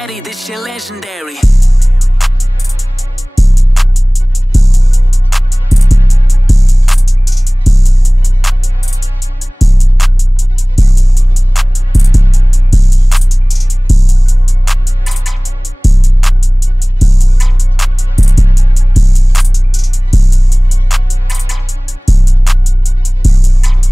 shorty, this shit legendary.